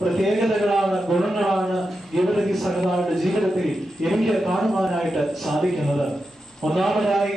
പ്രത്യേകതകളാണ് ഗുണങ്ങളാണ് ഇവരുടെ സഹതാവിന്റെ ജീവിതത്തിൽ എനിക്ക് കാണുവാനായിട്ട് സാധിക്കുന്നത്. ഒന്നാമതായി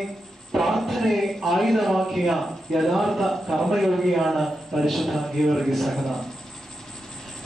പ്രാർത്ഥനയെ ആയുധമാക്കിയ യഥാർത്ഥ കർമ്മയോഗിയാണ് പരിശുദ്ധ ഗീവർഗി സഹത.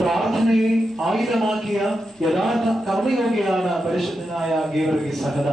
പ്രാർത്ഥനയെ ആയുധമാക്കിയ യഥാർത്ഥ കർമ്മയോഗിയാണ് പരിശുദ്ധനായ ഗീവർഗി സഹത.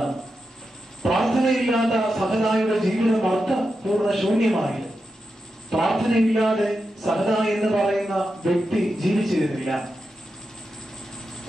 പ്രാർത്ഥനയില്ലാത്ത സഹതായുടെ ജീവിതം അർത്ഥപൂർണ ശൂന്യമായി. പ്രാർത്ഥനയില്ലാതെ സഹത എന്ന് പറയുന്ന വ്യക്തി ജീവിച്ചിരുന്നില്ല.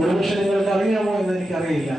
ഒരുപക്ഷെ നിങ്ങൾക്ക് അറിയാമോ എന്ന് എനിക്കറിയില്ല.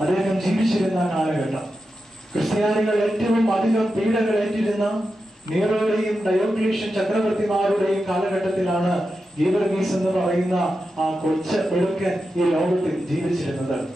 അദ്ദേഹം ജീവിച്ചിരുന്ന കാലഘട്ടം. ക്രിസ്ത്യാനികൾ ഏറ്റവും അധികം പീഡകൾ ഏറ്റിരുന്ന നീറോയുടെയും ഡയോക്ലീഷ്യൻ ചക്രവർത്തിമാരുടെയും കാലഘട്ടത്തിലാണ് ഗീവർഗീസ് എന്ന് പറയുന്ന ആ കൊച്ച പിടുക്കൻ ഈ ലോകത്തിൽ ജീവിച്ചിരുന്നത്.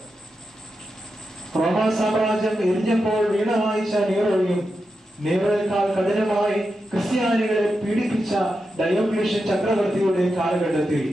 റോമാ സാമ്രാജ്യം എരിഞ്ഞപ്പോൾ വീണവായിച്ച നീറോയും നീറോയേക്കാൾ കഠിനമായി ക്രിസ്ത്യാനികളെ പീഡിപ്പിച്ച ഡയോക്ലീഷ്യൻ ചക്രവർത്തിയുടെ കാലഘട്ടത്തിൽ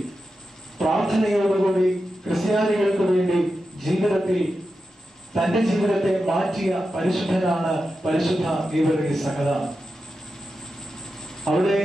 പ്രാർത്ഥനയോടുകൂടി ക്രിസ്ത്യാനികൾക്ക് വേണ്ടി ജീവിതത്തിൽ തന്റെ ജീവിതത്തെ മാറ്റിയ പരിശുദ്ധനാണ് പരിശുദ്ധ ഗീവർഗി സഹത. അവിടെ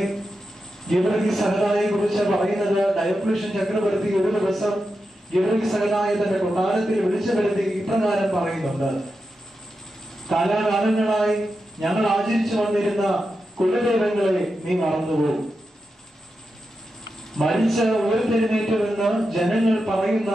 ഗീവർഗി സഹതായെ കുറിച്ച് പറയുന്നത് ഡയോക്ലീഷ്യൻ ചക്രവർത്തി ഒരു ദിവസം ഗീവർഗി സഹതായെ തന്റെ കൊട്ടാരത്തിൽ വിളിച്ചു വരുത്തി ഇപ്രകാരം പറയുന്നുണ്ട്. കാലാകാലങ്ങളായി ഞങ്ങൾ ആചരിച്ചു വന്നിരുന്ന കുലദൈവങ്ങളെ നീ മറന്നുപോകും മരിച്ച ഉയർത്തെഴുന്നേറ്റുവെന്ന് ജനങ്ങൾ പറയുന്ന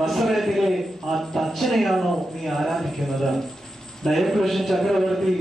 നസറത്തിലെ ആ തച്ചനെയാണോ നീ ആരാധിക്കുന്നത്? ദയപുരുഷൻ ചക്രവർത്തി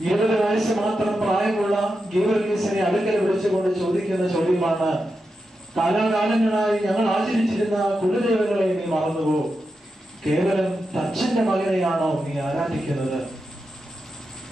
ഇരുപത് വയസ്സ് മാത്രം പ്രായമുള്ള ഗീവർഗീസിനെ അടുക്കൽ വിളിച്ചുകൊണ്ട് ചോദിക്കുന്ന ചോദ്യമാണ് കാലാകാലങ്ങളായി ഞങ്ങൾ ആചരിച്ചിരുന്ന കുലദൈവങ്ങളെ നീ മറന്നുപോ. കേവലം തച്ചന്റെ മകനെയാണോ നീ ആരാധിക്കുന്നത്?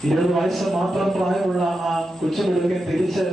ഇരുപത് വയസ്സ് മാത്രം പ്രായമുള്ള ആ കൊച്ചുപിടുക്കൻ തിരിച്ച്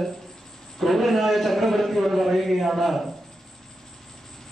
ക്രൂരനായ ചക്രവർത്തിയോട് പറയുകയാണ്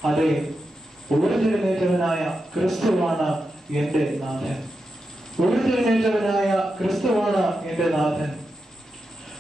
അതെ ഉയർത്തെഴുന്നേറ്റവനായ ക്രിസ്തുവാണ് എന്റെ നാഥൻ. ഉയർത്തെഴുന്നേറ്റവനായ ക്രിസ്തുവാണ് എന്റെ നാഥൻ.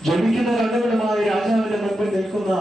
ജ്വലിക്കുന്ന കണ്ണുകളുമായി രാജാവിന്റെ മുമ്പിൽ നിൽക്കുന്ന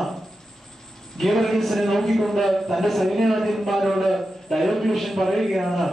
ഗീവർഗീസിനെ നോക്കിക്കൊണ്ട് തന്റെ സൈന്യാധിപന്മാരോട് ഡയോക്ലീഷ്യൻ പറയുകയാണ്.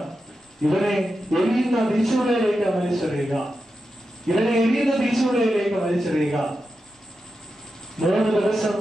ഇവനെ എരിയുന്ന തീച്ചുളയിലേക്ക് വലിച്ചെറിയുക. ഇവനെ എരിയുന്ന തീച്ചുളയിലേക്ക് വലിച്ചെറിയുക. മൂന്ന് ദിവസം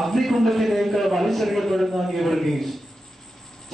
അഗ്നികുണ്ഡത്തിലേക്ക് വലിച്ചെറിയപ്പെടുന്ന ഗീവർഗീസ്.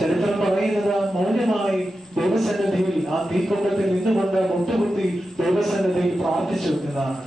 ചരിത്രം പറയുന്നത് മൗനമായി ദൈവസന്നിധിയിൽ ആ തീക്കുണ്ടത്തിൽ നിന്നുകൊണ്ട് മുട്ടുകുത്തി ദൈവസന്നിധിയിൽ പ്രാർത്ഥിച്ചു വെക്കുന്നതാണ്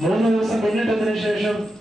മൂന്ന് ദിവസം കഴിഞ്ഞിട്ടതിനു ശേഷം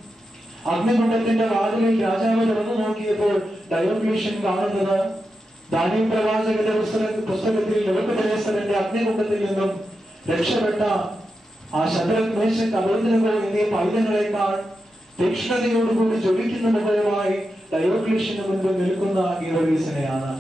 അഗ്നികുണ്ഡത്തിന്റെ വാതിലിൽ രാജാവ് തുറന്നു നോക്കിയപ്പോൾ ഡയോക്ലീഷ്യൻ കാണുന്നത് ദാനിയൽ പ്രവാചകന്റെ പുസ്തക പുസ്തകത്തിൽ നെബുക്കദ്നേസറിന്റെ അഗ്നികുണ്ഡത്തിൽ നിന്നും രക്ഷപ്പെട്ട ആ ശദ്രക് കബോധനങ്ങൾ എന്നീ പൈതങ്ങളെക്കാൾ തീക്ഷ്ണതയോടുകൂടി ജ്വലിക്കുന്ന മുഖവുമായി ഡയോക്ലീഷ്യന് മുൻപിൽ നിൽക്കുന്ന ഗീവർഗീസിനെയാണ്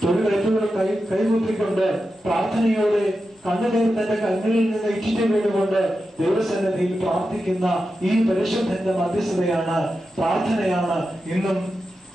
തൊഴിലെഴുത്തുകൾ കൈ കൈകൂപ്പിക്കൊണ്ട് പ്രാർത്ഥനയോടെ കണ്ണുനീർ തന്റെ കണ്ണുകളിൽ നിന്ന് ഇറ്റിറ്റ് വീടുകൊണ്ട് ദൈവസന്നിധിയിൽ പ്രാർത്ഥിക്കുന്ന ഈ പരിശുദ്ധന്റെ മധ്യസ്ഥതയാണ് പ്രാർത്ഥനയാണ് ഇന്നും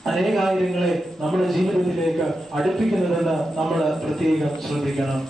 അനേകായിരങ്ങളെ നമ്മുടെ ജീവിതത്തിലേക്ക് അടുപ്പിക്കുന്നതെന്ന് നമ്മൾ പ്രത്യേകം ശ്രദ്ധിക്കണം.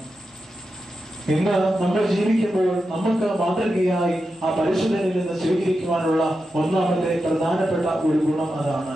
ഇന്ന് നമ്മൾ ജീവിക്കുമ്പോൾ നമുക്ക് മാതൃകയായി ആ പരിശുദ്ധനിൽ നിന്ന് സ്വീകരിക്കുവാനുള്ള ഒന്നാമത്തെ പ്രധാനപ്പെട്ട ഒരു ഗുണം അതാണ്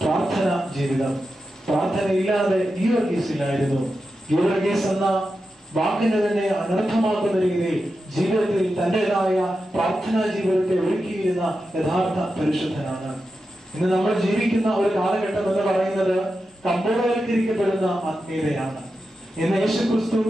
പ്രാർത്ഥന ജീവിതം. പ്രാർത്ഥന ഇല്ലാതെ ഗീവർഗീസ് ഇല്ലായിരുന്നു ഗീവർഗീസ് എന്ന വാക്കിനെ തന്നെ അനർത്ഥമാക്കുന്ന രീതിയിൽ ജീവിതത്തിൽ തന്റേതായ പ്രാർത്ഥനാ ജീവിതത്തെ ഒരുക്കിയിരുന്ന യഥാർത്ഥ പരിശുദ്ധനാണ്. ഇന്ന് നമ്മൾ ജീവിക്കുന്ന ഒരു കാലഘട്ടം എന്ന് പറയുന്നത് കമ്പോളവൽക്കരിക്കപ്പെടുന്ന ആത്മീയതയാണ്. ഇന്ന് യേശു ക്രിസ്തു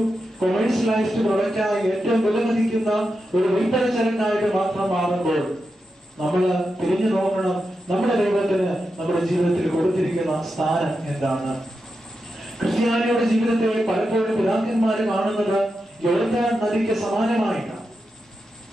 കൊമേഴ്സ്യലൈസ്ഡ് പ്രൊഡക്റ്റായി ഏറ്റവും വിലമതിക്കുന്ന ഒരു വിൽപ്പന ചരക്കായിട്ട് മാത്രം മാറുമ്പോൾ നമ്മൾ തിരിഞ്ഞു നോക്കണം നമ്മുടെ ദൈവത്തിന് നമ്മുടെ ജീവിതത്തിൽ കൊടുത്തിരിക്കുന്ന സ്ഥാനം എന്താണ്? ക്രിസ്ത്യാനിയുടെ ജീവിതത്തെ പലപ്പോഴും പിതാക്കന്മാര് കാണുന്നത് യോർദാൻ നദിക്ക് സമാനമായിട്ടാണ്.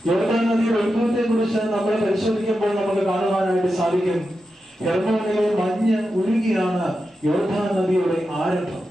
യോർദാൻ നദിയുടെ ഉത്ഭവത്തെ കുറിച്ച് നമ്മൾ പരിശോധിക്കുമ്പോൾ നമുക്ക് കാണുവാനായിട്ട് സാധിക്കും. ഹെർമോണിലെ മഞ്ഞ് ഉരുകിയാണ് യോർദാൻ നദിയുടെ ആരംഭം.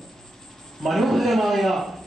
മനോഹരമായ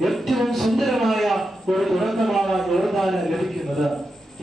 ഏറ്റവും സുന്ദരമായ ഒരു തുടക്കമാണ് യോർദാന് ലഭിക്കുന്നത്.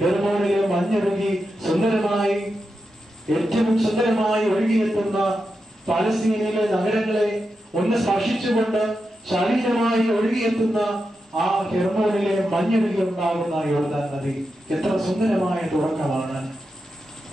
ഹെർമോണിലെ മഞ്ഞൊഴുകി സുന്ദരമായി ഏറ്റവും സുന്ദരമായി ഒഴുകിയെത്തുന്ന പാലസ്തീനിലെ നഗരങ്ങളെ ഒന്ന് സ്പർശിച്ചുകൊണ്ട് ശാരീരമായി ഒഴുകിയെത്തുന്ന ആ ഹെർമോണിലെ മഞ്ഞുരുകി ഉണ്ടാകുന്ന യോർദാൻ നദി എത്ര സുന്ദരമായ തുടക്കമാണ്.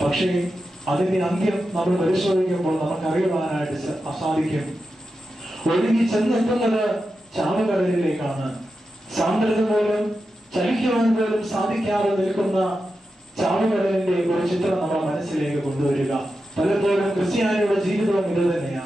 പക്ഷേ അതിന്റെ അന്ത്യം നമ്മൾ പരിശോധിക്കുമ്പോൾ നമുക്ക് അറിയുവാനായിട്ട് അസാധിക്കും. സാധിക്കും ഒഴുകി ചെന്നെത്തുന്നത് ചാമകടലിലേക്കാണ് സാന്ദ്രത പോലും ചലിക്കുവാൻ പോലും സാധിക്കാതെ നിൽക്കുന്ന ചാമകടലിന്റെ ഒരു ചിത്രം നമ്മുടെ മനസ്സിലേക്ക് കൊണ്ടുവരിക. പലപ്പോഴും ക്രിസ്ത്യാനിയുടെ ജീവിതം ഇത് തന്നെയാണ്.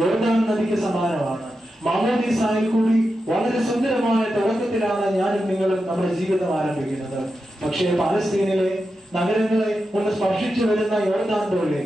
യോർദാൻ നദിക്ക് സമാനമാണ് മാമോദീസായിൽ കൂടി വളരെ സുന്ദരമായ തുടക്കത്തിലാണ് ഞാനും നിങ്ങളും നമ്മുടെ ജീവിതം ആരംഭിക്കുന്നത്. പക്ഷേ പാലസ്തീനിലെ നഗരങ്ങളെ ഒന്ന് സ്പർശിച്ചു വരുന്ന യോർദാൻ പോലെ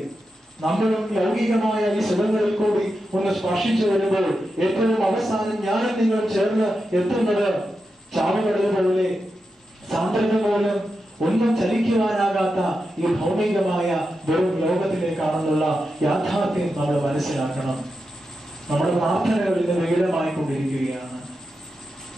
നമ്മളും ലൗകികമായ ഈ സുഖങ്ങളിൽ കൂടി ഒന്ന് സ്പർശിച്ചു വരുമ്പോൾ ഏറ്റവും അവസാനം ഞാനും നിങ്ങൾ ചേർന്ന് എത്തുന്നത് ചാവുകടൽ പോലെ സാന്ദ്രത മൂലം ഒന്നും ചലിക്കുവാനാകാത്ത ഈ ഭൗമികമായ വെറും ലോകത്തിലേക്കാണെന്നുള്ള യാഥാർത്ഥ്യം നമ്മൾ മനസ്സിലാക്കണം. നമ്മുടെ പ്രാർത്ഥനകൾ ഇന്ന് വികലമായിക്കൊണ്ടിരിക്കുകയാണ്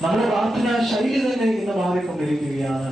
നമ്മുടെ പ്രാർത്ഥന ശൈലി തന്നെ ഇന്ന് മാറിക്കൊണ്ടിരിക്കുകയാണ്.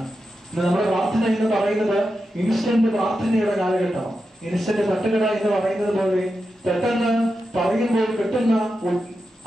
ഇന്ന് നമ്മുടെ പ്രാർത്ഥന എന്ന് പറയുന്നത് ഇൻസ്റ്റന്റ് പ്രാർത്ഥനയുടെ കാലഘട്ടം. ഇൻസ്റ്റന്റ് തട്ടുകട എന്ന് പറയുന്നത് പോലെ പെട്ടെന്ന് പറയുമ്പോൾ കിട്ടുന്ന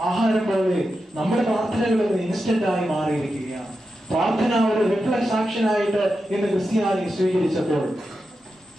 ആഹാരം പോലെ നമ്മുടെ പ്രാർത്ഥനകൾ ഇൻസ്റ്റന്റ് ആയി മാറിയിരിക്കുകയാണ്. പ്രാർത്ഥന ഒരു റിഫ്ലക്സ് ആക്ഷൻ ആയിട്ട് ഇന്ന് ക്രിസ്ത്യാനി സ്വീകരിച്ചപ്പോൾ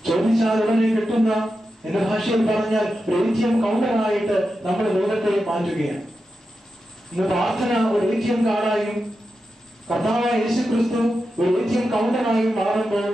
ചോദിച്ചാൽ ഉടനെ കിട്ടുന്ന എന്റെ ഭാഷയിൽ പറഞ്ഞാൽ ഒരു കൗണ്ടറായിട്ട് നമ്മൾ ലോകത്തെ മാറ്റുകയാണ്. ഇന്ന് പ്രാർത്ഥന ഒരു എ ടി എം കാർഡായും കർത്താവായ യേശു ക്രിസ്തു ഒരു എ കൗണ്ടറായും മാറുമ്പോൾ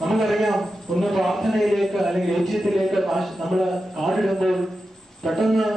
നമുക്കറിയാം ഒന്ന് പ്രാർത്ഥനയിലേക്ക് അല്ലെങ്കിൽ എത്തിലേക്ക് നമ്മൾ കാർഡിടുമ്പോൾ പെട്ടെന്ന്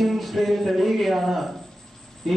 എം സ്ക്രീനിൽ തെളിയുകയാണ് ഈ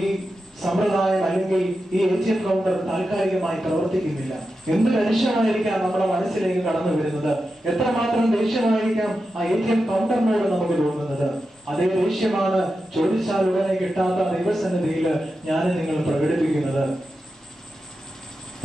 സമ്പ്രദായം അല്ലെങ്കിൽ ഈ എ ടി എം കൗണ്ടർ താൽക്കാലികമായി പ്രവർത്തിക്കുന്നില്ല. എന്ത് ദേഷ്യമായിരിക്കാം നമ്മുടെ മനസ്സിലേക്ക് കടന്നു വരുന്നത്? എത്രമാത്രം ദേഷ്യമായിരിക്കാം ആ എ ടി എം കൗണ്ടറിനോട് നമുക്ക് തോന്നുന്നത്? അതേ ദേഷ്യമാണ് ചോദിച്ചാൽ ഉടനെ കിട്ടാത്ത ദൈവസന്നിധിയിൽ ഞാൻ നിങ്ങൾ പ്രകടിപ്പിക്കുന്നത്.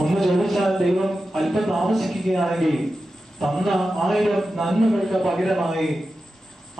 ഒന്ന് ചോദിച്ചാൽ ദൈവം അല്പം താമസിക്കുകയാണെങ്കിൽ തന്ന ആയിരം നന്മകൾക്ക് പകരമായി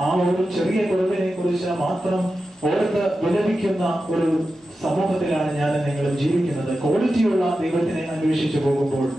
ആ ഒരു ചെറിയ കുറവിനെ കുറിച്ച് മാത്രം ഓർത്ത് വിലപിക്കുന്ന ഒരു സമൂഹത്തിലാണ് ഞാൻ നിങ്ങൾ ജീവിക്കുന്നത്. ക്വാളിറ്റിയുള്ള ദൈവത്തിനെ അന്വേഷിച്ചു പോകുമ്പോൾ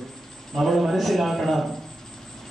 നമ്മൾ മനസ്സിലാക്കണം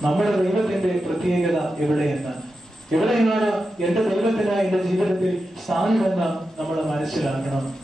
നമ്മുടെ ദൈവത്തിന്റെ പ്രത്യേകത എവിടെയെന്ന്. എവിടെയാണ് എന്റെ ദൈവത്തിന് എന്റെ ജീവിതത്തിൽ സ്ഥാനമെന്ന് നമ്മൾ മനസ്സിലാക്കണം.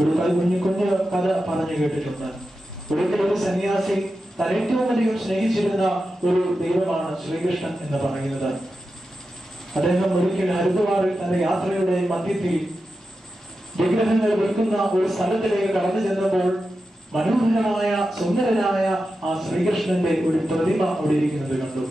ഒരു കുഞ്ഞു കുഞ്ഞു കഥ പറഞ്ഞു കേട്ടിട്ടുണ്ട്. ഒരിക്കലും ഒരു സന്യാസി താൻ ഏറ്റവും അധികം സ്നേഹിച്ചിരുന്ന ഒരു ദൈവമാണ് ശ്രീകൃഷ്ണൻ എന്ന് പറയുന്നത്. അദ്ദേഹം ഒരിക്കൽ ഹരിദ്വാറിൽ തന്റെ യാത്രയുടെ മധ്യത്തിൽ വിഗ്രഹങ്ങൾ വിൽക്കുന്ന ഒരു സ്ഥലത്തിലേക്ക് കടന്നു ചെന്നപ്പോൾ മനോഹരമായ സുന്ദരനായ ആ ശ്രീകൃഷ്ണന്റെ ഒരു പ്രതിമ അവിടെ ഇരിക്കുന്നത് കണ്ടു.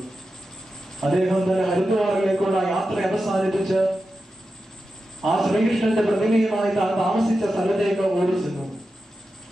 അദ്ദേഹം തന്നെ ഹരിദ്വാറിലേക്കുള്ള യാത്ര അവസാനിപ്പിച്ച് ആ ശ്രീകൃഷ്ണന്റെ പ്രതിമയുമായി താൻ താമസിച്ച സ്ഥലത്തേക്ക് ഓടി ചെന്നു.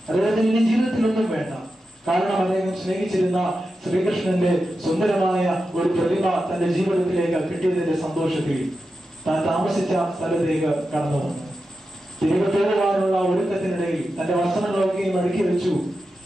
അദ്ദേഹത്തിന് ഇനി ജീവിതത്തിലൊന്നും വേണ്ട. കാരണം അദ്ദേഹം സ്നേഹിച്ചിരുന്ന ശ്രീകൃഷ്ണന്റെ സുന്ദരമായ ഒരു പ്രതിമ തന്റെ ജീവിതത്തിലേക്ക് കിട്ടിയതിന്റെ സന്തോഷത്തിൽ താൻ താമസിച്ച സ്ഥലത്തേക്ക് കടന്നു വന്നു. തിരികെ പോകുവാനുള്ള ഒരുക്കത്തിനിടയിൽ തന്റെ വസ്ത്രങ്ങളൊക്കെയും അടുക്കി വെച്ചു.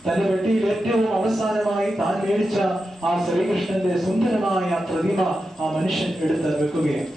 തന്റെ വെട്ടിയിൽ ഏറ്റവും അവസാനമായി താൻ മേടിച്ച ആ ശ്രീകൃഷ്ണന്റെ സുന്ദരമായ പ്രതിമ ആ മനുഷ്യൻ എടുത്ത് വെക്കുകയാണ്.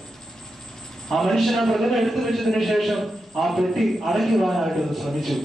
ആ മനുഷ്യൻ ആ പ്രതിമ എടുത്തു വെച്ചതിനു ശേഷം ആ പെട്ടി അടയ്ക്കുവാനായിട്ടൊന്ന് ശ്രമിച്ചു.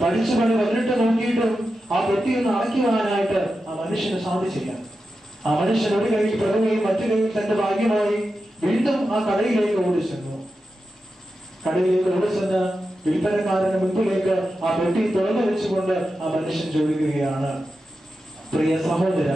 പഠിച്ചു പണി വന്നിട്ട് നോക്കിയിട്ടും ആ പെട്ടി ഒന്ന് അടയ്ക്കുവാനായിട്ട് ആ മനുഷ്യന് സാധിച്ചില്ല. ആ മനുഷ്യൻ ഒരു കൈയിൽ പ്രതിമയും മറ്റു കൈയിൽ തന്റെ ഭാഗ്യമായി വീണ്ടും ആ കടയിലേക്ക് ഓടി ചെന്നു. കടയിലേക്ക് ഓടി ചെന്ന് വിൽപ്പനക്കാരന്റെ മുമ്പിലേക്ക് ആ പെട്ടി തുറന്നു വെച്ചുകൊണ്ട് ആ മനുഷ്യൻ ചോദിക്കുകയാണ് പ്രിയ സഹോദര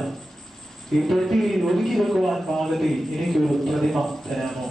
ഈ പെട്ടിയിൽ ഒതുക്കി വെക്കുവാൻ പാകത്തിൽ എനിക്കൊരു പ്രതിമ തരാമോ?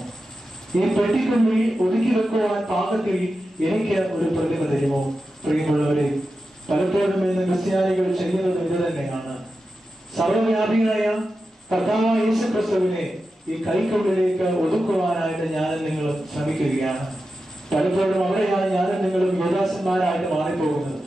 ഈ പെട്ടിക്കുള്ളിൽ ഒതുക്കി വെക്കുവാൻ പാകത്തിൽ എനിക്ക് ഒരു പ്രതിമ തരുമോ? പ്രിയമുള്ളവരെ പലപ്പോഴും ഇന്ന് ക്രിസ്ത്യാനികൾ ചെയ്യുന്നത് ഇത് തന്നെയാണ്. സർവവ്യാപിയായ കർത്താവായ യേശു ക്രിസ്തുവിനെ ഈ കൈക്കുള്ളിലേക്ക് ഒതുക്കുവാനായിട്ട് ഞാൻ നിങ്ങൾ ശ്രമിക്കുകയാണ്. പലപ്പോഴും അവിടെയാണ് ഞാനും നിങ്ങളും യുവദാസന്മാരായിട്ട് മാറിപ്പോകുന്നത്.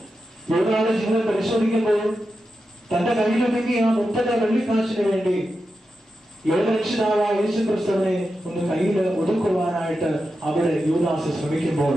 ജീവിതം പരിശോധിക്കുമ്പോൾ തന്റെ കയ്യിലൊതുങ്ങിയ ആ മുപ്പത് വെള്ളിക്കാശിന് വേണ്ടി ലോകരക്ഷിതാവായ യേശു ക്രിസ്തുവിനെ ഒന്ന് കയ്യിൽ ഒതുക്കുവാനായിട്ട് അവിടെ യൂദാസ് ശ്രമിക്കുമ്പോൾ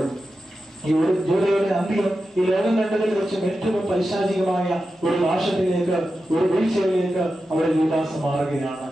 ഈ ഒരു അന്ത്യം ഈ ലോകം കണ്ടതിൽ വെച്ചും ഏറ്റവും പൈശാചികമായ ഒരു നാശത്തിലേക്ക് ഒരു വീഴ്ചയിലേക്ക് അവിടെ യൂദാസ് മാറുകയാണ്.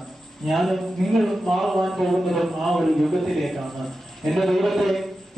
ഞാനും നിങ്ങൾ മാറുവാൻ പോകുന്നതും ആ ഒരു യുഗത്തിലേക്കാണ്. എന്റെ ദൈവത്തെ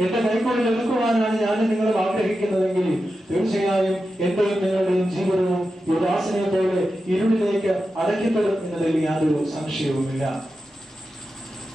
എന്റെ കൈക്കുള്ളിൽ ഒതുക്കുവാനാണ് ഞാൻ നിങ്ങളും ആഗ്രഹിക്കുന്നതെങ്കിൽ തീർച്ചയായും എന്റെയും നിങ്ങളുടെയും ജീവിതവും യുദാസിനെ പോലെ ഇരുളിലേക്ക് അടയ്ക്കപ്പെടും എന്നതിൽ യാതൊരു സംശയവുമില്ല.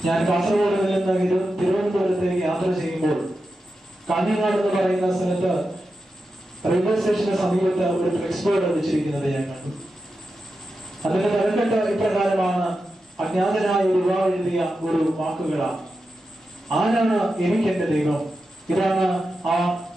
ഞാൻ കാസർഗോഡ് നിന്ന് തിരു- തിരുവനന്തപുരത്തേക്ക് യാത്ര ചെയ്യുമ്പോൾ കാഞ്ഞങ്ങാട് എന്ന് പറയുന്ന സ്ഥലത്ത് റെയിൽവേ സ്റ്റേഷന് സമീപത്ത് ഒരു ഫ്ലെക്സ് ബോർഡ് വെച്ചിരിക്കുന്നത് ഞാൻ കണ്ടു. അതിന്റെ തലക്കെട്ട് ഇപ്രകാരമാണ് അജ്ഞാതനായ യുവാവ് എഴുതിയ ഒരു വാക്കുകളാണ്. ആരാണ് എനിക്ക് എന്റെ ദൈവം? ഇതാണ് ആ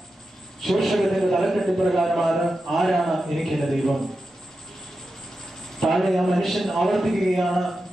ശീർഷകത്തിന്റെ തലക്കെട്ട് പ്രകാരമാണ് ആരാണ് എനിക്ക് എന്റെ ദൈവം? താഴെ ആ മനുഷ്യൻ ആവർത്തിക്കുകയാണ്.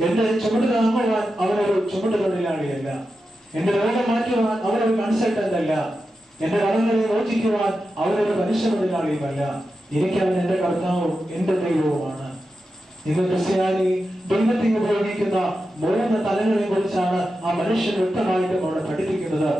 എന്റെ ചുമട്ട് താങ്ങുവാൻ അവരൊരു ചുമട് തൊഴിലാളിയല്ല എന്റെ രോഗം മാറ്റുവാൻ അവരൊരു കൺസൾട്ടന്റ് അല്ല എന്റെ കടങ്ങളെ യോജിക്കുവാൻ അവരൊരു മനുഷ്യ തൊഴിലാളിയുമല്ല എനിക്ക് അവൻ എന്റെ കർത്താവും എന്റെ ദൈവവുമാണ്. ഇന്ന് ക്രിസ്ത്യാനി ദൈവത്തിന് ഉപയോഗിക്കുന്ന മൂന്ന് തലങ്ങളെ കുറിച്ചാണ് ആ മനുഷ്യൻ വ്യക്തമായിട്ടും അവിടെ പഠിപ്പിക്കുന്നത്.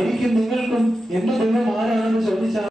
എനിക്കും നിങ്ങൾക്കും എന്റെ ദൈവം ആരാണെന്ന് ചോദിച്ചാൽ